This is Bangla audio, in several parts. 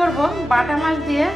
করব? বাটা মাছ দিয়ে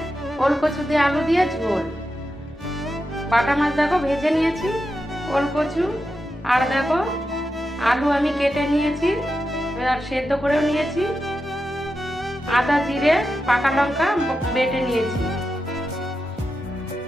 ওল কচু দিয়ে আলু দিয়ে ঝোল। বাটা মাছ দেখো ভেজে নিয়েছি ওল কচু আর দেখো আলু আমি কেটে নিয়েছি আর সেদ্ধ করেও নিয়েছি। আদা, জিরে, পাকা লঙ্কা বেটে নিয়েছি।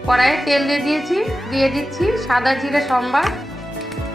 কড়াইয়ে তেল দিয়ে দিয়েছি, দিয়ে দিচ্ছি সাদা জিরে, সম্বার।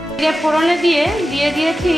জিরে ফোড়নে দিয়ে দিয়ে দিয়েছি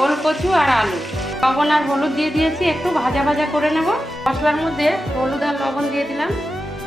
ওল কচু আর আলু। লবণ আর হলুদ দিয়ে দিয়েছি, একটু ভাজা ভাজা করে নেব। মশলার মধ্যে হলুদ আর লবণ দিয়ে দিলাম।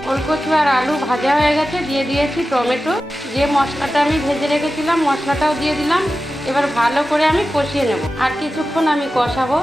ওলকচু আর আলু ভাজা হয়ে গেছে, দিয়ে দিয়েছি টমেটো। যে মশলাটা আমি ভেজে রেখেছিলাম, মশলাটাও দিয়ে দিলাম। এবার ভালো করে আমি কষিয়ে নেব। আর কিছুক্ষণ আমি কষাবো।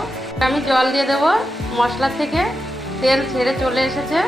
আমি জল দিয়ে দেবো মশলা থেকে। তেল ছেড়ে চলে এসেছে।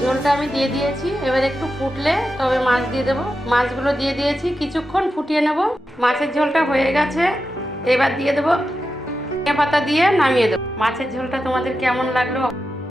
ঝোলটা আমি দিয়ে দিয়েছি। এবার একটু ফুটলে তবে মাছ দিয়ে দেবো। মাছগুলো দিয়ে দিয়েছি। কিছুক্ষণ ফুটিয়ে নেব। মাছের ঝোলটা হয়ে গেছে। এবার দিয়ে দেবো পাতা দিয়ে নামিয়ে দেবো। মাছের ঝোলটা তোমাদের কেমন লাগল?